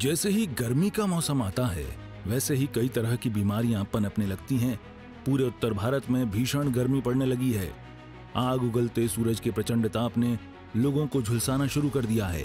जैसे ही गर्मी का मौसम आता है, वैसे ही कई तरह की बीमारियाँ पनपने लगती हैं। पूरे उत्तर भारत में भीषण गर्मी पड़ने लगी है। आग उगलते सूरज के प्रचंड ताप ने लोगों को झुलसाना शुरू कर दिया है।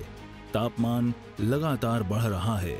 तापमान लगातार बढ़ रहा है।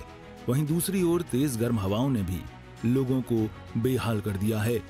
वहीं दूसरी ओर तेज गर्म हवाओं ने भी लोगों को बेहाल कर दिया है।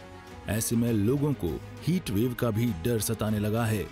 ऐसे में लोगों को हीट वेव का भी डर सताने लगा है।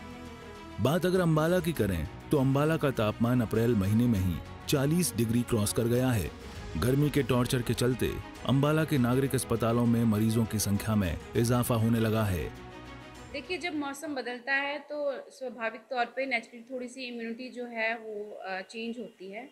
बात अगर अंबाला की करें तो अंबाला का तापमान अप्रैल महीने में ही 40 डिग्री क्रॉस कर गया है। गर्मी के टॉर्चर के चलते अंबाला के नागरिक अस्पतालों में मरीजों की संख्या में इजाफा होने लगा है। देखिए, जब मौसम बदलता है तो स्वाभाविक तौर पे नेचुरली थोड़ी सी इम्यूनिटी जो है, वो चेंज होती है।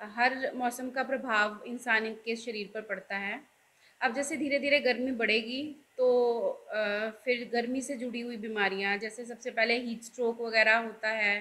हर मौसम का प्रभाव इंसान के शरीर पर पड़ता है। अब जैसे धीरे धीरे गर्मी बढ़ेगी तो फिर गर्मी से जुड़ी हुई बीमारियाँ, जैसे सबसे पहले हीट स्ट्रोक वगैरह होता है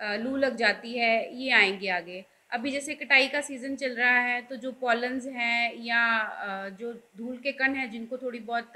लू लग जाती है, ये आएँगे आगे। अभी जैसे कटाई का सीज़न चल रहा है तो जो पॉलन्स हैं या जो धूल के कण हैं, जिनको थोड़ी बहुत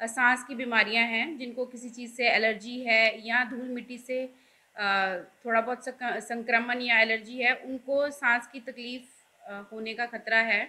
सांस की बीमारियाँ हैं, जिनको किसी चीज़ से एलर्जी है या धूल मिट्टी से थोड़ा बहुत संक्रमण या एलर्जी है, उनको सांस की तकलीफ़ होने का ख़तरा है।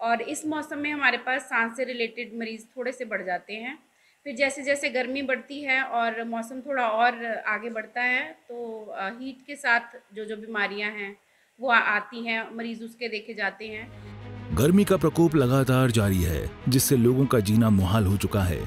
और इस मौसम में हमारे पास सांस से रिलेटेड मरीज़ थोड़े से बढ़ जाते हैं। फिर जैसे जैसे गर्मी बढ़ती है और मौसम थोड़ा और आगे बढ़ता है तो हीट के साथ जो जो बीमारियाँ हैं, वो आती हैं, मरीज़ उसके देखे जाते हैं। गर्मी का प्रकोप लगातार जारी है, जिससे लोगों का जीना मुहाल हो चुका है।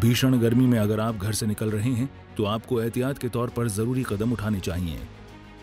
भीषण गर्मी में अगर आप घर से निकल रहे हैं तो आपको एहतियात के तौर पर ज़रूरी कदम उठाने चाहिए।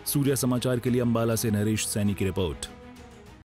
सूर्य समाचार के लिए अम्बाला से नरेश सैनी की रिपोर्ट।